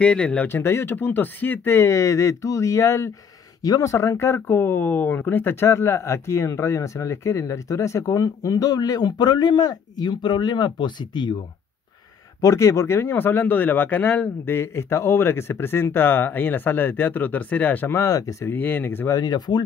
Esquel en la 88.7 de tu dial. Y vamos a arrancar con, con, esta charla aquí en Radio Nacional Esquel, en la aristocracia, con un doble, un problema y un problema positivo. ¿Por qué? Porque veníamos hablando de la Bacanal, de esta obra que se presenta ahí en la sala de teatro Tercera Llamada, que se viene, que se va a venir a full,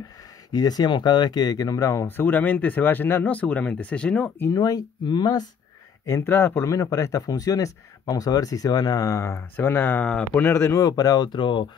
y decíamos cada vez que, que nombramos, seguramente se va a llenar, no seguramente, se llenó y no hay más entradas por lo menos para estas funciones. Vamos a ver si se van a, se van a poner de nuevo para otro,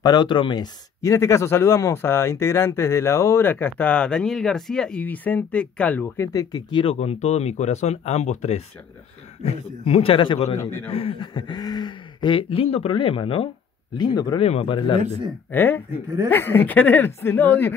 para otro mes. Y en este caso saludamos a integrantes de la obra. Acá está Daniel García y Vicente Calvo, gente que quiero con todo mi corazón, a ambos tres. Muchas gracias. Muchas gracias por venir. Eh, lindo problema, ¿no? Lindo problema para el arte. ¿Eh? Quererse. Quererse, no, digo.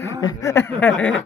Ah,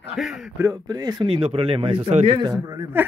pero, pero es un lindo problema y eso, también es un problema.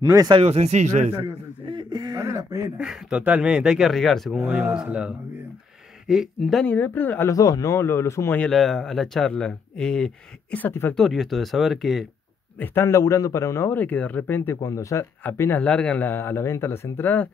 No es algo sencillo. No es eso. algo sencillo. Vale la pena. Totalmente, hay que arriesgarse, como habíamos Ah, hablado. muy bien. Eh, Dani, a los dos, ¿no? Lo, lo sumo ahí a la, a la charla. Eh, es satisfactorio esto de saber que están laburando para una obra y que de repente cuando ya apenas largan la- a la venta las entradas,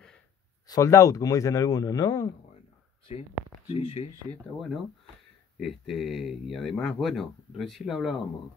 sold out, como dicen algunos, ¿no? Bueno, sí, sí, sí, sí, está bueno. Este, y además, bueno, recién hablábamos,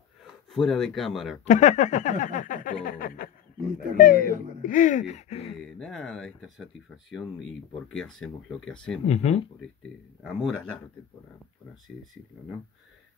fuera de cámara, con, con- con Daniel, este, nada, esta satisfacción y por qué hacemos lo que hacemos, ¿no? Ujú. por este amor al arte, por, por así decirlo, ¿no?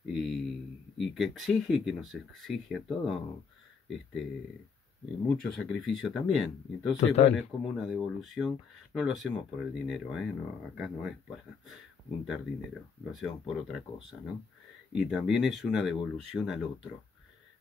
Y, y que exige y que nos exige a todos este, mucho sacrificio también. Entonces, Total. bueno, es como una devolución. No lo hacemos por el dinero, ¿eh? No, acá no es para juntar dinero, lo hacemos por otra cosa, ¿no? Y también es una devolución al otro.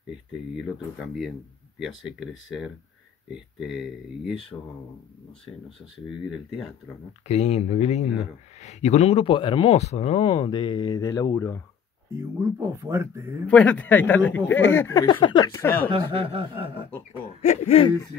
Este, y el otro también te hace crecer. Este, y eso, no sé, nos hace vivir el teatro, ¿no? Qué lindo, qué lindo. Claro. Y con un grupo hermoso, ¿no? De, de laburo. Y un grupo fuerte, ¿eh? Fuerte, ahí Un está. grupo fuerte. Pesado, sí. Sí.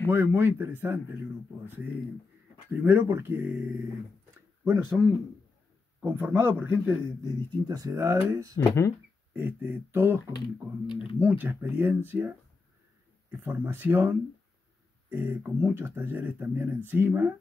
Muy, muy interesante el grupo, sí. Primero porque, bueno, son conformados por gente de, de distintas edades, este, todos con, con mucha experiencia, eh, formación, eh, con muchos talleres también encima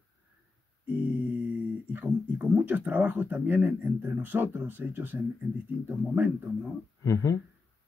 y, y con, y con muchos trabajos también en- entre nosotros, hechos en, en distintos momentos, ¿no?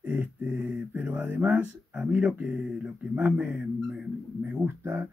Este, pero además, a mí lo que, lo que más me, me- me gusta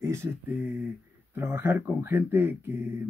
es este, trabajar con gente que,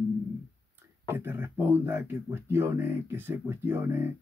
que te responda, que cuestione, que se cuestione,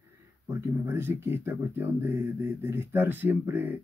porque me parece que esta cuestión de, de- del estar siempre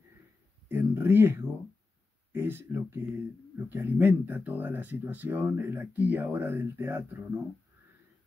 en riesgo es lo que, lo que alimenta toda la situación, el aquí y ahora del teatro, ¿no?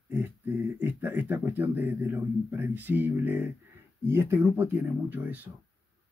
Este, esta, esta cuestión de, de lo imprevisible, y este grupo tiene mucho eso,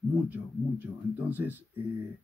mucho, mucho. Entonces, eh,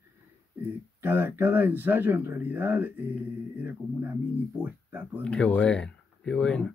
eh, cada, cada ensayo en realidad eh, era como una mini puesta, podemos Qué bueno, qué bueno.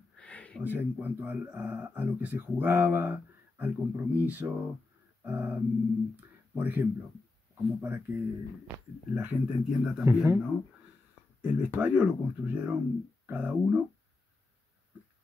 ¿no? O sea, en cuanto al- a, a lo que se jugaba, al compromiso, por ejemplo, como para que la gente entienda también. ¿no? El vestuario lo construyeron cada uno,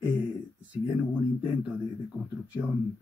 eh, si bien hubo un intento de, de construcción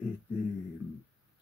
este,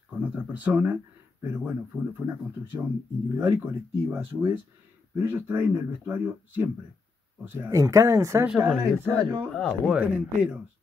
con otra persona, pero bueno, fue una, fue una construcción individual y colectiva a su vez, pero ellos traen el vestuario siempre. O sea, En cada en ensayo cada con el ensayo. Ah, se bueno. enteros.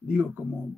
Digo, como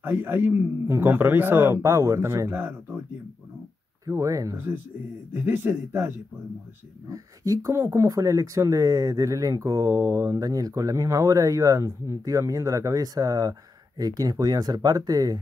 hay, hay un, compromiso jugada, power también. Claro, todo el tiempo, ¿no? Qué bueno. Entonces, eh, desde ese detalle podemos decir, ¿no? ¿Y cómo, cómo fue la elección de- del elenco, Daniel? ¿Con la misma hora iban, te iban viendo a la cabeza eh, quiénes podían ser parte?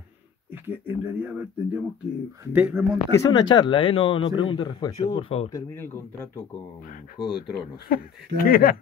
Es que en realidad a ver, tendríamos que, que Te- remontarnos Que sea una charla, ¿eh? No, no Sí. pregunte y respuesta, Yo por favor. terminé el contrato con Juego de Tronos, Claro,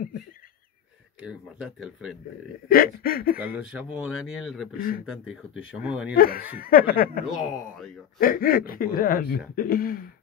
que me mandaste al frente. Cuando llamó Daniel, el representante dijo, te llamó Daniel García. No, digo, no puedo grande. fallar.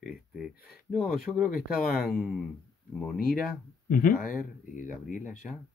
Este, no, yo creo que estaban Monira. Aer y Gabriela ya,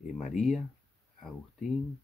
y María, Agustín,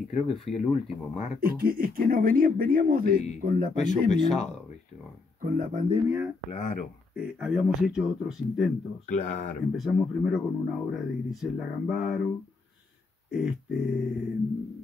y creo que fui el último, Marco. es que, es que no, veníamos, veníamos de, con la peso pandemia. pesado, ¿viste? Con la pandemia Claro, eh, habíamos hecho otros intentos. claro. Empezamos primero con una obra de Griselda Gambaro, este,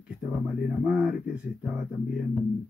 que estaba Malena Márquez, estaba también...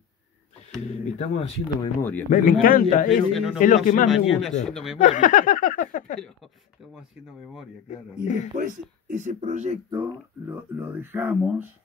eh, Estamos haciendo memoria. Me- encanta, es- que no nos es lo que más me gusta. haciendo memoria. Pero Estamos haciendo memoria, claro. Y después ese proyecto lo, lo dejamos.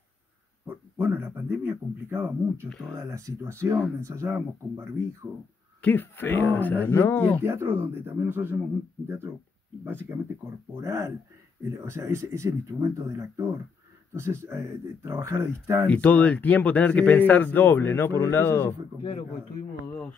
Bueno, la pandemia complicaba mucho toda la situación, ensayábamos con barbijo. Qué feo, No, o sea, no, y- Y, el teatro, donde también nosotros hacemos un, un teatro básicamente corporal, el- o sea, es, es el instrumento del actor. Entonces, eh, de trabajar a distancia. Y todo el tiempo tener que pensar sí, doble, fue- ¿no? Por un lado. Claro, pues tuvimos dos,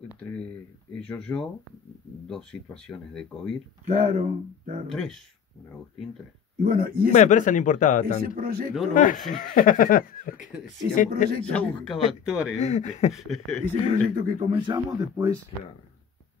entre ellos yo, dos situaciones de COVID. Claro, claro. Tres, un Agustín, tres. Y bueno, y ese, Bueno, pero eso no importaba ese tanto. proyecto, No, no, Ese decíamos, proyecto ya que- buscaba actores, ese proyecto que comenzamos después Claro.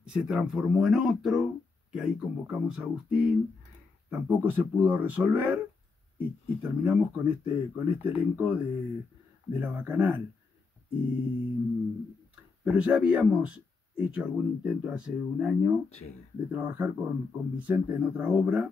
se transformó en otro, que ahí convocamos a Agustín, tampoco se pudo resolver y, y terminamos con este, con este elenco de, de la Bacanal. Y, pero ya habíamos hecho algún intento hace un año Sí. de trabajar con, con Vicente en otra obra.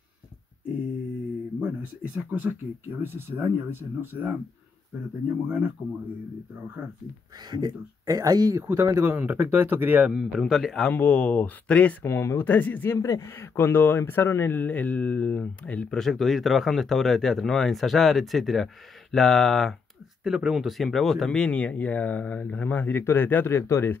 Eh, bueno, es- esas cosas que, que a veces se dan y a veces no se dan, pero teníamos ganas como de, de trabajar, ¿sí? Juntos. Eh, ahí, justamente con respecto a esto, quería preguntarle a ambos tres, como me gusta decir siempre, cuando empezaron el, el- el proyecto de ir trabajando esta obra de teatro, ¿no? A ensayar, etcétera. La, te lo pregunto siempre a vos Sí. también y a, y a los demás directores de teatro y actores.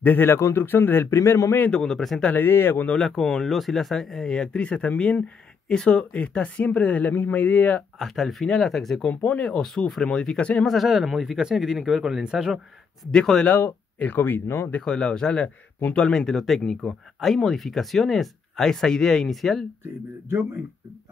Desde la construcción, desde el primer momento, cuando presentás la idea, cuando hablas con los y las eh, actrices también, ¿eso está siempre desde la misma idea hasta el final, hasta que se compone, o sufre modificaciones, más allá de las modificaciones que tienen que ver con el ensayo? Dejo de lado el COVID, ¿no? Dejo de lado ya la- puntualmente lo técnico. ¿Hay modificaciones a esa idea inicial? Sí, yo me-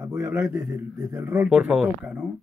voy a hablar desde el, desde el rol Por que favor. me toca, ¿no?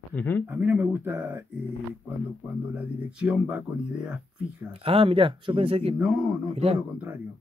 A mí no me gusta eh, cuando, cuando la dirección va con ideas fijas. Ah, mirá, yo Y- pensé que... No, no, Mirá. todo lo contrario.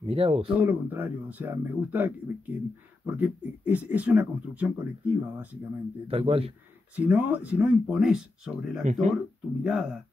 Mirá vos. Todo lo contrario. O sea, me gusta que. que- porque es, es una construcción colectiva, básicamente. Tal cual. Si no, si no impones sobre el actor tu mirada.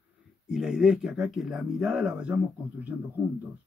Y la idea es que acá que la mirada la vayamos construyendo juntos.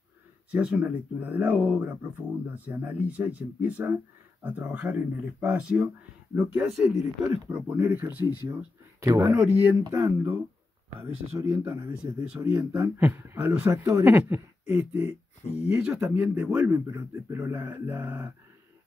Se hace una lectura de la obra profunda, se analiza y se empieza a trabajar en el espacio. Lo que hace el director es proponer ejercicios Qué que van orientando, a veces orientan, a veces desorientan a los actores, este, y ellos también devuelven, pero, pero la, la-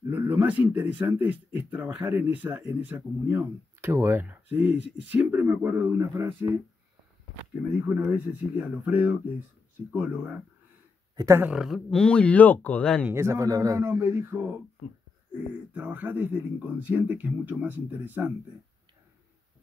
lo, lo más interesante es, es trabajar en esa, en esa comunión. Qué bueno. ¿sí? Siempre me acuerdo de una frase que me dijo una vez Cecilia Lofredo, que es psicóloga. Estás muy loco, Dani, esa no, la no, no, no, me dijo, eh, trabajá desde el inconsciente, que es mucho más interesante.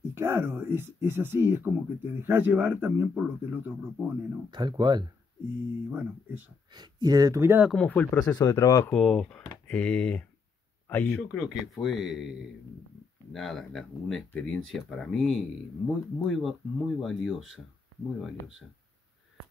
Y claro, es, es así, es como que te dejas llevar también por lo que el otro propone, ¿no? Tal cual. Y bueno, eso. Y desde tu mirada, ¿cómo fue el proceso de trabajo eh, ahí? Yo creo que fue nada, una experiencia para mí muy, muy, muy valiosa, muy valiosa.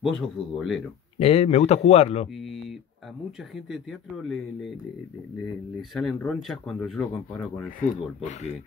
Vos sos futbolero Eh, me gusta jugarlo. y a mucha gente de teatro le, le, le- le- le- le salen ronchas cuando yo lo comparo con el fútbol, porque,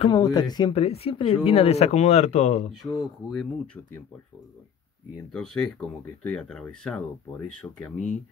¿Cómo me gusta que siempre, siempre yo- viene a desacomodar todo? Yo jugué mucho tiempo al fútbol y entonces como que estoy atravesado por eso que a mí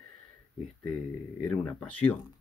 este, era una pasión.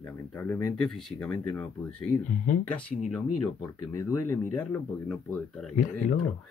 Lamentablemente físicamente no lo pude seguir. Casi ni lo miro porque me duele mirarlo porque no puedo estar ahí adentro.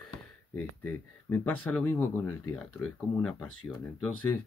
Este, me pasa lo mismo con el teatro, es como una pasión. Entonces,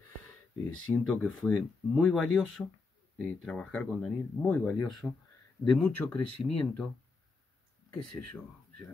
eh, siento que fue muy valioso eh, trabajar con Daniel, muy valioso, de mucho crecimiento, qué sé yo, ya,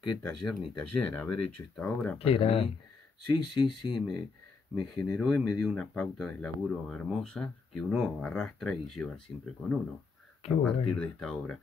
qué taller ni taller, haber hecho esta obra para mí. Sí, sí, sí, me, me generó y me dio una pauta de laburo hermosa que uno arrastra y lleva siempre con uno Qué a partir bueno. de esta obra.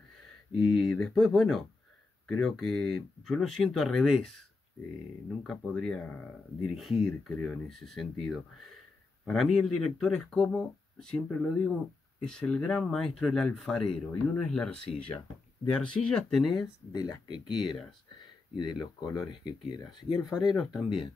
Y después, bueno, creo que yo lo siento al revés. eh, nunca podría dirigir, creo, en ese sentido. Para mí el director es como, siempre lo digo, es el gran maestro, el alfarero, y uno es la arcilla. De arcillas tenés de las que quieras y de los colores que quieras. Y alfareros también.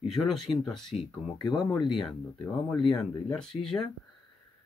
Y yo lo siento así, como que va moldeando, te va moldeando. Y la arcilla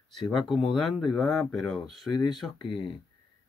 se va acomodando y va, pero soy de esos que,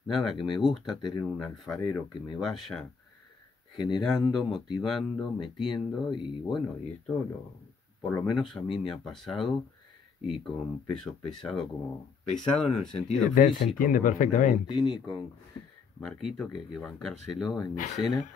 nada, que me gusta tener un alfarero que me vaya generando, motivando, metiendo. Y bueno, y esto lo, por lo menos a mí me ha pasado y con pesos pesados como pesado en el sentido Eh, se físico entiende con perfectamente. Y con Marquito que hay que bancárselo en mi escena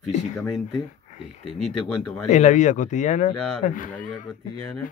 físicamente este, ni te cuento María En la vida cotidiana. claro en la vida cotidiana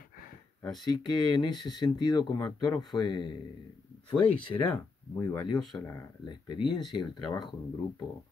Así que en ese sentido como actor fue, fue y será muy valiosa la, la experiencia y el trabajo en grupo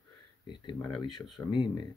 este, maravilloso. A mí me,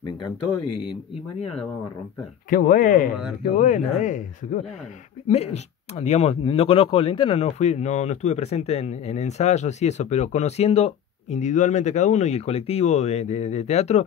me encantó y, y mañana la vamos a romper. Qué bueno, qué bueno eso. qué bueno. claro, Me- claro. digamos, no conozco la interna, no fui, no, no estuve presente en, en ensayos y eso, pero conociendo individualmente cada uno y el colectivo de, de- de teatro,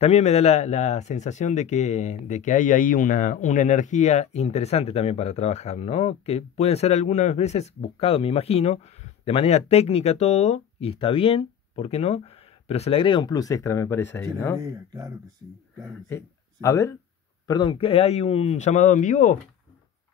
también me da la, la sensación de que, de que hay ahí una, una energía interesante también para trabajar, ¿no? Que pueden ser algunas veces buscado, me imagino, de manera técnica todo, y está bien, ¿por qué no? Pero se le agrega un plus extra, me parece ahí, Se le ¿no? agrega, claro que sí. claro que Eh, sí. A ver, perdón, ¿qué- ¿hay un llamado en vivo?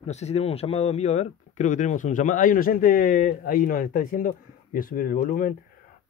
No sé si tenemos un llamado en vivo, a ver. Creo que tenemos un llamado. Hay un oyente, ahí nos está diciendo. Voy a subir el volumen.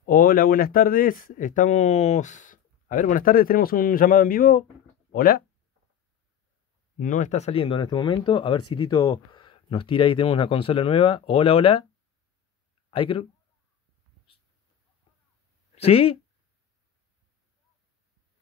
Hola, buenas tardes. Estamos. A ver, buenas tardes. Tenemos un llamado en vivo. Hola. No está saliendo en este momento. A ver si Tito nos tira ahí. Tenemos una consola nueva. Hola, hola. Hay creo. ¿Sí?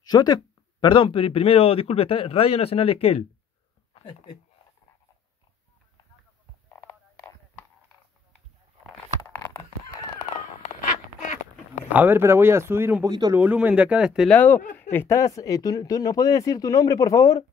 Yo te. Perdón, pri- primero, disculpe, Radio Nacional Esquel. A ver, pero voy a subir un poquito el volumen de acá de este lado. Estás, eh, tú, tú- ¿nos podés decir tu nombre, por favor?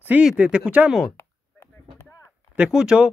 Sí, te, te escuchamos. Te escucho.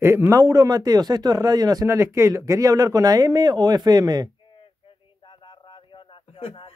Eh, Mauro Mateos, esto es Radio Nacional Scale. ¿Quería hablar con AM o FM? Qué linda la radio nacional.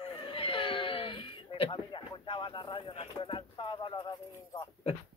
es. Mi familia escuchaba la radio nacional todos los domingos.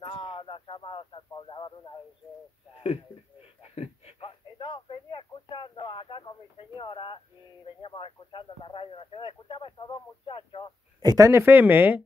No, los llamados al poblador, una belleza. No, venía escuchando acá con mi señora y veníamos escuchando la radio nacional. Escuchaba a estos dos muchachos. Está en FM, ¿eh?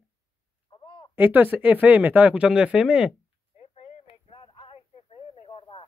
¿Cómo? Esto es FM. ¿Estaba escuchando FM? FM, claro. Ah, es FM, gorda.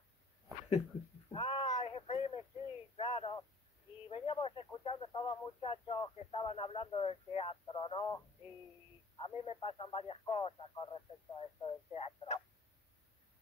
Ah, es FM, sí, claro. Y veníamos escuchando a estos dos muchachos que estaban hablando del teatro, ¿no? Y a mí me pasan varias cosas con respecto a esto del teatro.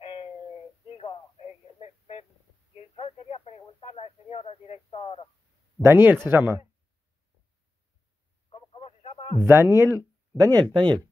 Eh, digo, eh, me, me- yo quería preguntarle al señor director, Daniel se llama. ¿cómo, cómo se llama? Daniel. Daniel, Daniel.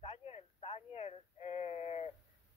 Daniel, Daniel, eh,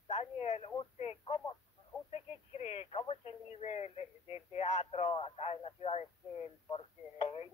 Daniel, usted, ¿cómo, ¿usted qué cree? ¿Cómo es el nivel de- del teatro acá en la ciudad de Esquel? Porque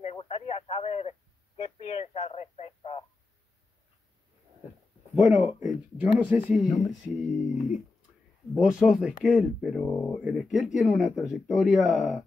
me gustaría saber qué piensa al respecto. Bueno, eh, yo no sé si, si vos sos de Esquel, pero el Esquel tiene una trayectoria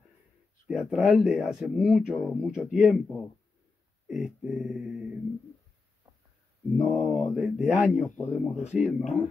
teatral de hace mucho, mucho tiempo. Este, no de, años, podemos decir, ¿no?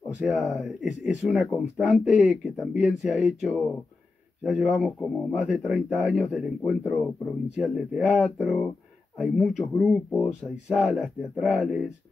O sea, es, es una constante que también se ha hecho, ya llevamos como más de 30 años del encuentro provincial de teatro, hay muchos grupos, hay salas teatrales,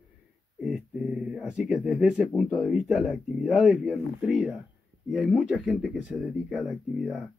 este, así que desde ese punto de vista la actividad es bien nutrida y hay mucha gente que se dedica a la actividad.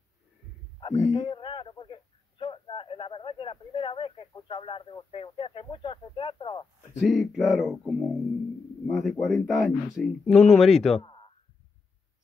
A mí Y- qué raro, porque yo, la, la verdad que es la primera vez que escucho hablar de usted. ¿Usted hace mucho hace teatro? Sí, claro, como un- más de 40 años, sí, Un numerito.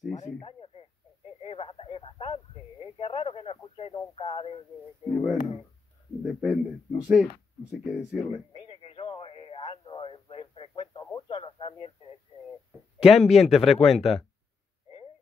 sí, 40 sí. años es, es- es bast- es bastante. Es que raro que no escuché nunca de, de, de Y bueno, usted. depende, no sé, no sé qué decirle. Mire que yo eh, ando, eh, eh, frecuento mucho los ambientes. eh, ¿Qué ambiente frecuenta?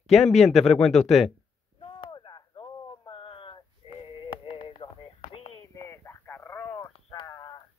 ¿Qué ambiente frecuenta usted? no, las domas, eh, eh, los desfiles, las carrozas,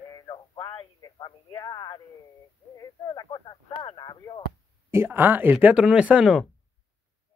eh, los bailes familiares. Eh, toda la cosa sana, ¿vio? Y- ah, ¿el teatro no es sano?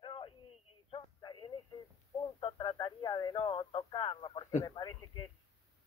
No, y, y yo en ese punto trataría de no tocarlo, porque me parece que,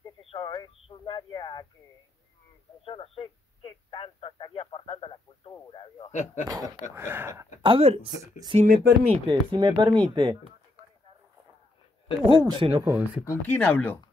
qué sé yo, es un área que mm, yo no sé qué tanto estaría aportando a la cultura, ¿vio? A ver, si me permite, si me permite. Uh, se enojó. ¿Con quién hablo?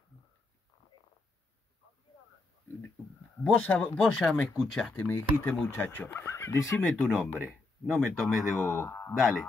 Vos, vos ya me escuchaste, me dijiste muchacho. Decime tu nombre. No me tomes de bobo. Dale,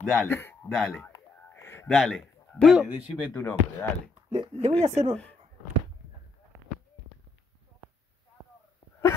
dale, dale. Dale, dale, decime tu nombre, dale. Le, le voy a hacer un-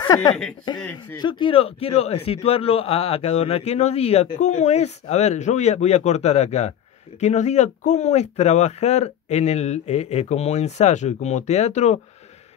Sí, sí, sí. Yo quiero, quiero situarlo a, a Cadorna, que nos diga cómo es, a ver, yo voy a, voy a cortar acá, que nos diga cómo es trabajar en el, eh, eh, como ensayo y como teatro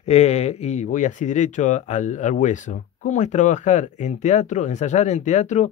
Eh, y voy así derecho al, al hueso. ¿Cómo es trabajar en teatro, ensayar en teatro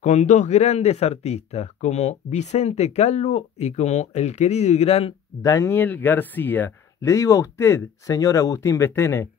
con dos grandes artistas, como Vicente Calvo y como el querido y gran Daniel García? Le digo a usted, señor Agustín Bestene.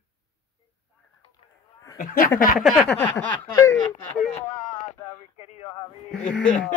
¿Cómo anda, mis queridos amigos?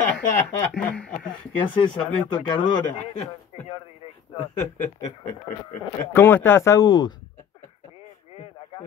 ¿Qué haces, Ernesto Cardona? respeto el señor director. ¿Cómo estás, Agus?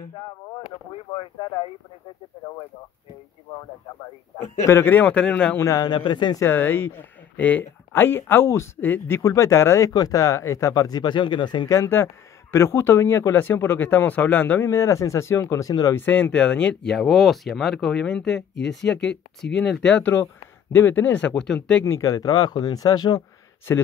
Estamos. No pudimos estar ahí presentes, pero bueno, eh, hicimos una llamadita. Pero queríamos tener una, una- una presencia de ahí. Eh, ahí, Agus, eh, disculpa y te agradezco esta, esta participación que nos encanta, pero justo venía a colación por lo que estamos hablando. A mí me da la sensación, conociéndolo a Vicente, a Daniel y a vos y a Marcos, obviamente, y decía que si bien el teatro debe tener esa cuestión técnica de trabajo, de ensayo, se le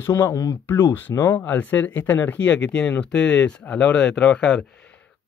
suma un plus, ¿no? Al ser esta energía que tienen ustedes a la hora de trabajar.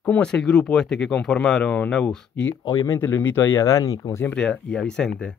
¿Cómo es el grupo este que conformaron, Agus? Y obviamente lo invito ahí a Dani, como siempre, y a- Vicente.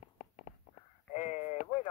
Eh, bueno,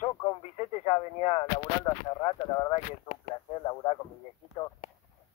yo con Vicente ya venía laburando hace rato, la verdad que es un placer laburar con mi viejito.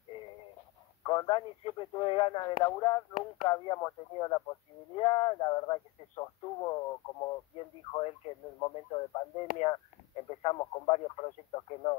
Eh, con Dani siempre tuve ganas de laburar, nunca habíamos tenido la posibilidad, la verdad que se sostuvo, como bien dijo él, que en el momento de pandemia empezamos con varios proyectos que no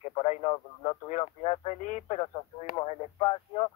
que por ahí no, no tuvieron final feliz, pero sostuvimos el espacio.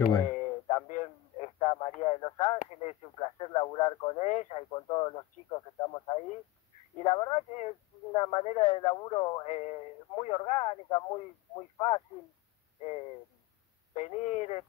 Qué bueno. Eh, también está María de Los Ángeles, es un placer laburar con ella y con todos los chicos que estamos ahí. Y la verdad que es una manera de laburo eh, muy orgánica, muy muy fácil. Eh, venir, eh,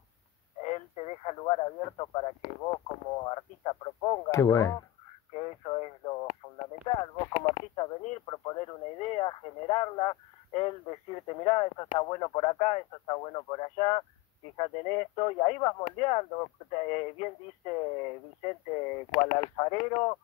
él te deja el lugar abierto para que vos como artista propongas, Qué bueno. ¿no? que eso es lo fundamental. Vos como artista venir, proponer una idea, generarla, él decirte, mirá, esto está bueno por acá, esto está bueno por allá, fíjate en esto, y ahí vas moldeando. Eh, bien dice Vicente, cual alfarero,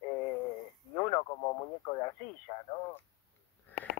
eh, y uno como muñeco de arcilla, ¿no?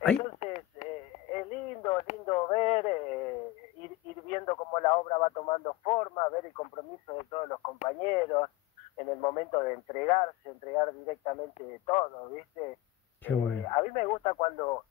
Entonces, eh, es lindo, es lindo ver, eh, ir, ir viendo cómo la obra va tomando forma, ver el compromiso de todos los compañeros en el momento de entregarse, entregar directamente todo, ¿viste? Eh, bueno. a mí me gusta cuando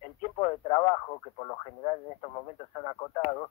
el tiempo de trabajo, que por lo general en estos momentos son acotados,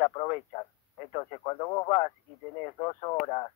se aprovechan. Entonces, cuando vos vas y tenés dos horas,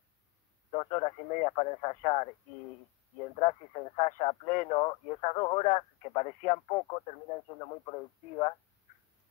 dos horas y media para ensayar y, y entras y se ensaya a pleno, y esas dos horas que parecían poco terminan siendo muy productivas,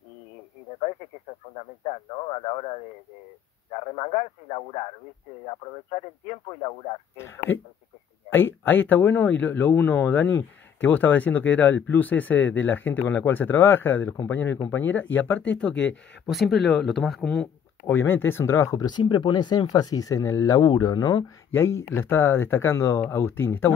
y, y me parece que eso es fundamental, ¿no? A la hora de, de- de arremangarse y laburar, ¿viste? Aprovechar el tiempo y laburar, que eso me Eh, parece que es genial. Ahí, ahí está bueno y lo, lo uno, Dani, que vos estabas diciendo que era el plus ese de la gente con la cual se trabaja, de los compañeros y compañeras, y aparte esto que vos siempre lo, lo tomás como, obviamente es un trabajo, pero siempre pones énfasis en el laburo, ¿no? Y ahí lo está destacando Agustín, está No,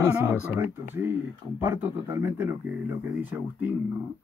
buenísimo no, eso. correcto, sí, comparto totalmente lo que, lo que dice Agustín, ¿no?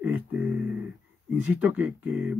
Este, insisto que, que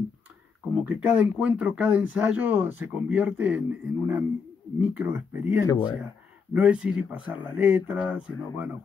como que cada encuentro, cada ensayo se convierte en, en una micro experiencia. Qué bueno. No es ir y pasar la letra, sino, bueno,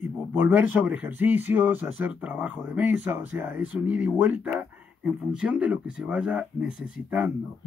y vo- volver sobre ejercicios, hacer trabajo de mesa, o sea, es un ida y vuelta en función de lo que se vaya necesitando,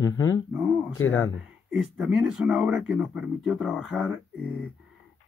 ¿no? O Qué sea, grande. es, también es una obra que nos permitió trabajar eh,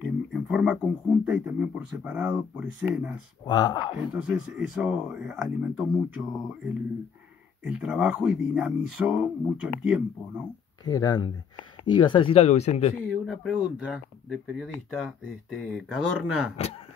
en, en forma conjunta y también por separado, por escenas. Wow. Entonces eso eh, alimentó mucho el, el trabajo y dinamizó mucho el tiempo, ¿no? Qué grande. Y vas a decir algo, Vicente. Sí, una pregunta de periodista, este, Cadorna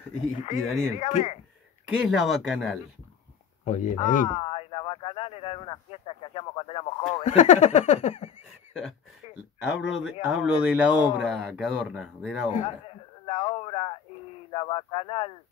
y, Daniel. ¿qué, es la bacanal? Muy bien, ahí. Ay, la bacanal era una fiesta que hacíamos cuando éramos jóvenes. Hablo de, hablo de la obra, Cadorna, de la la, obra. la obra y la bacanal.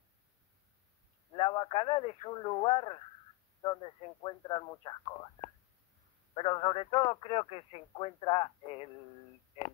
La bacanal es un lugar donde se encuentran muchas cosas. Pero sobre todo creo que se encuentra el, el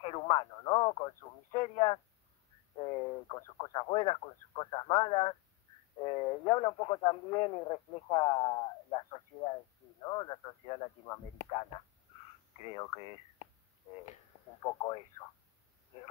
ser humano, ¿no? Con sus miserias, eh, con sus cosas buenas, con sus cosas malas. eh, y habla un poco también y refleja la sociedad en sí, ¿no? La sociedad latinoamericana. Creo que es eh, un poco eso.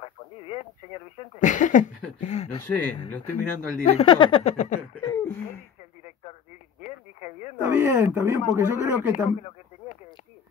¿Respondí bien, señor Vicente? No sé, lo estoy mirando al director. ¿Qué dice el director? Di- ¿Bien? ¿Dije bien? Está bien, está bien, porque yo creo que dijo tam- lo que tenía que decir.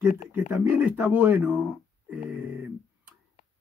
Que, que también está bueno eh,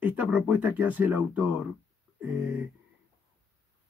esta propuesta que hace el autor, eh,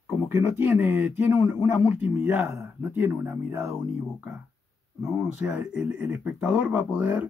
como que no tiene, tiene un- una multimirada, no tiene una mirada unívoca. ¿no? O sea, el, el espectador va a poder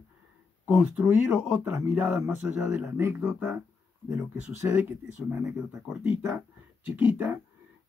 construir otras miradas más allá de la anécdota, de lo que sucede, que es una anécdota cortita, chiquita,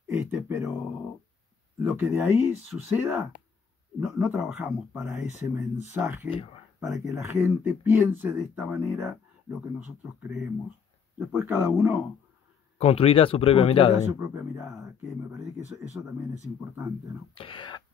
este, pero lo que de ahí suceda, no, no trabajamos para ese mensaje, para que la gente piense de esta manera lo que nosotros creemos. Después cada uno Construirá su propia construirá mirada. ¿eh? su propia mirada, que me parece que eso, eso también es importante, ¿no?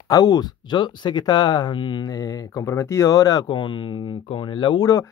Agus, yo sé que estás mm, eh, comprometido ahora con, con el laburo.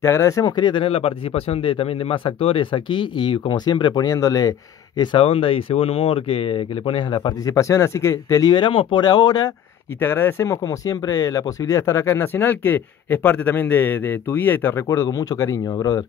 Te agradecemos, quería tener la participación de, también de más actores aquí y como siempre poniéndole esa onda y ese buen humor que, que le pones a la participación. Así que te liberamos por ahora y te agradecemos como siempre la posibilidad de estar acá en Nacional, que es parte también de, de tu vida y te recuerdo con mucho cariño, brother.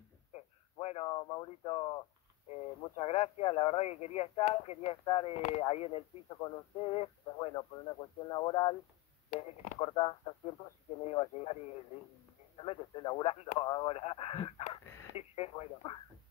Bueno, Maurito, eh, muchas gracias. La verdad que quería estar, quería estar eh, ahí en el piso con ustedes, pero bueno, por una cuestión laboral, desde que se cortaban los tiempos, sí que me iba a llegar y, y- y realmente estoy laburando ahora. Así que bueno,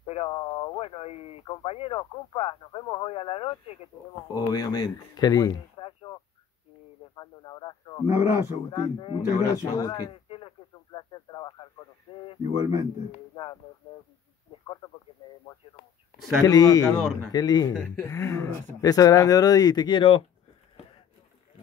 pero bueno, y compañeros, compas, nos vemos hoy a la noche, que tenemos un Obviamente. Qué buen lindo. ensayo y les mando un abrazo. Un abrazo, Agustín. Muchas Un abrazo, gracias. Agustín. que es un placer trabajar con ustedes. Igualmente. Y nada, me, me- les corto porque me emociono mucho. Qué lindo, Cadorna. qué lindo. Un abrazo. Beso grande, Brody, te quiero.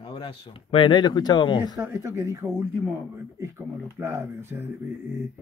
Abrazo. Bueno, ahí lo Y- y escuchábamos. esto, esto que dijo último es como lo clave, o sea, eh, eh,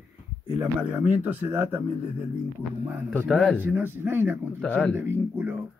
el amalgamiento se da también desde el vínculo humano. Si no- Total. Si no, si no hay una construcción Total. de vínculo,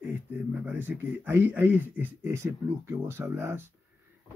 este, me parece que ahí, ahí es, es ese plus que vos hablás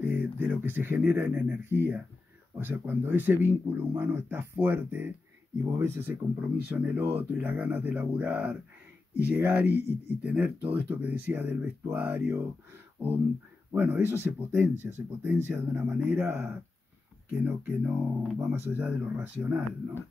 eh, de lo que se genera en energía. O sea, cuando ese vínculo humano está fuerte y vos ves ese compromiso en el otro y las ganas de laburar y llegar y, y- y tener todo esto que decía del vestuario, o, bueno, eso se potencia, se potencia de una manera que no, que no va más allá de lo racional, ¿no?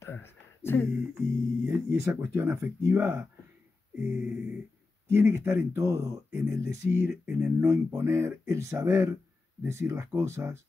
Sí. Y, esa cuestión afectiva eh, tiene que estar en todo, en el decir, en el no imponer, el saber decir las cosas,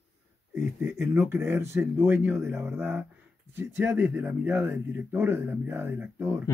este, el no creerse el dueño de la verdad, sea desde la mirada del director o de la mirada del actor.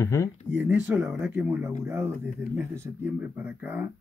Y en eso la verdad que hemos laburado desde el mes de septiembre para acá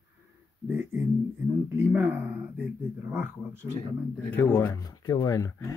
de- en, en un clima de, de trabajo absolutamente. Sí, Qué bueno, qué bueno. ¿no?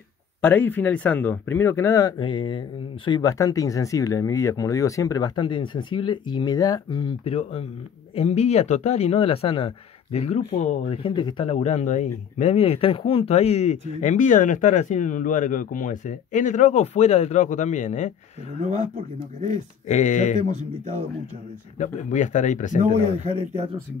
Para ir finalizando, primero que nada, eh, soy bastante insensible en mi vida, como lo digo siempre, bastante insensible y me da, mm, pero mm, envidia total y no de la sana, del grupo de gente que está laburando ahí. Me da envidia que estén juntos ahí, Sí. envidia de no estar así en un lugar co- como ese. En el trabajo o fuera del trabajo también, ¿eh? Pero no vas porque no querés. Eh, ya te hemos invitado muchas veces. No, voy a estar ahí presente. No voy a dejar el teatro sin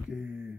que,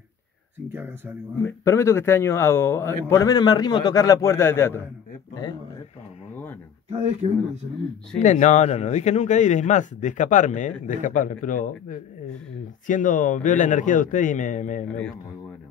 sin que hagas algo. ¿eh? Me- Prometo que este año hago, eh, por lo menos me arrimo a tocar la puerta del teatro. Bueno, Epa, ¿Eh? epa, muy bueno. Cada vez que vengo dice lo mismo. Sí. Ne- No, no, no, dije nunca ir, es más, de escaparme, ¿eh? de escaparme, pero eh, siendo, veo la energía de ustedes y me, me, gusta. muy bueno.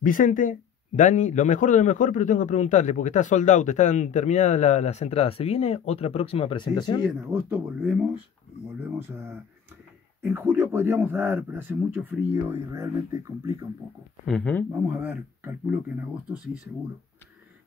Vicente, Dani, lo mejor de lo mejor, pero tengo que preguntarle, porque está sold out, están terminadas la- las entradas. ¿Se viene otra próxima Sí, presentación? sí, en agosto volvemos. Volvemos a. En julio podríamos dar, pero hace mucho frío y realmente complica un poco. Ujú. Vamos a ver, calculo que en agosto sí, seguro.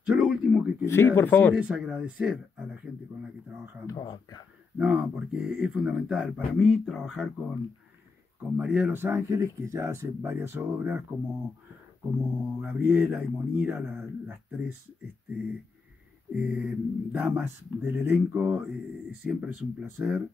Yo lo último que quería Sí, por decir favor. es agradecer a la gente con la que trabajamos. Toca. No, porque es fundamental. Para mí, trabajar con, con María de los Ángeles, que ya hace varias obras, como, como Gabriela y Monira, la- las tres este, eh, damas del elenco, eh, siempre es un placer.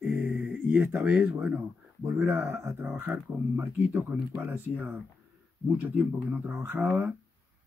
Eh, y esta vez, bueno, volver a, a trabajar con Marquitos, con el cual hacía mucho tiempo que no trabajaba.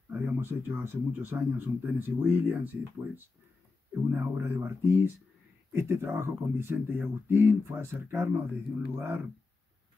Habíamos hecho hace muchos años un Tennessee Williams y después una obra de Bartiz. Este trabajo con Vicente y Agustín fue acercarnos desde un lugar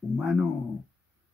humano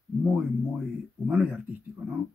muy, muy humano y artístico, ¿no?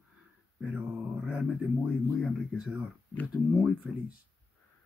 Pero realmente muy, muy enriquecedor. Yo estoy muy feliz,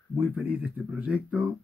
muy feliz de este proyecto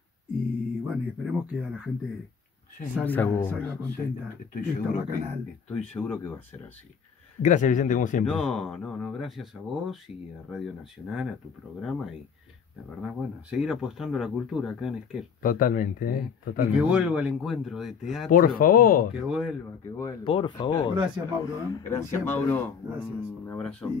y bueno, y esperemos que a la gente Sí, salga, salga contenta Estoy de esta seguro, que, estoy seguro que va a ser así. Gracias, Vicente, como siempre. No, no, no, gracias a vos y a Radio Nacional, a tu programa y la verdad, bueno, seguir apostando a la cultura acá en Esquel. Totalmente, ¿eh? ¿eh? Y Totalmente. que vuelva el encuentro de teatro. Por favor. Que vuelva, que vuelva. Por favor. Gracias, Mauro. ¿eh? Gracias, siempre. Mauro. Gracias. Un abrazo. Y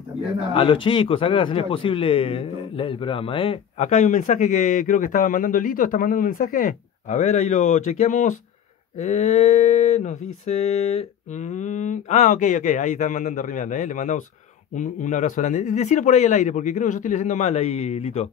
también a- A los chicos, acá hacen posible la- el programa, ¿eh? Acá hay un mensaje que creo que estaba mandando Lito, ¿está mandando un mensaje? A ver, ahí lo chequeamos. Eh, nos dice... mm, ah, ok, ok, ahí están mandando a ¿eh? Le mandamos Un, un abrazo grande. Decirlo por ahí al aire, porque creo que yo estoy leyendo mal ahí, Lito.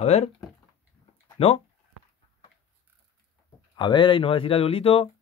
A ver. ¿No? A ver, ahí nos va a decir algo, Lito.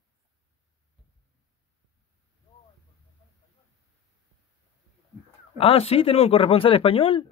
Ah, sí, tenemos un corresponsal español.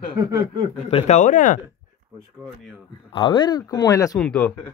¿Pero está ahora? Pues coño. A ver, ¿cómo es el asunto?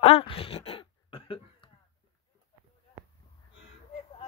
Ah, Es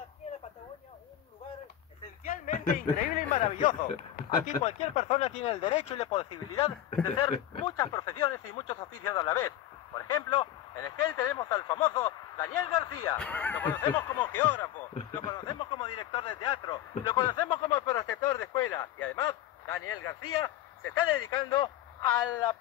aquí en la Patagonia un lugar increíble y maravilloso. Aquí cualquier persona tiene el derecho y la posibilidad de hacer muchas profesiones y muchos oficios a la vez. Por ejemplo, en Esquel tenemos al famoso Daniel García. Lo conocemos como geógrafo, lo conocemos como director de teatro, lo conocemos como preceptor de escuela. Y además, Daniel García se está dedicando a la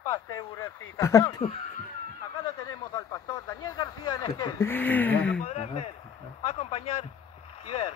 pasteurización. Acá lo tenemos al pastor Daniel García en Esquel. Lo podrán ver, acompañar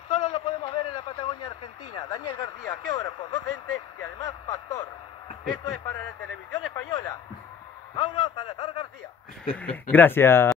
Solo lo podemos ver en la Patagonia Argentina. Daniel García, geógrafo, docente y además pastor. Esto es para la televisión española. Mauro Salazar García. gracias.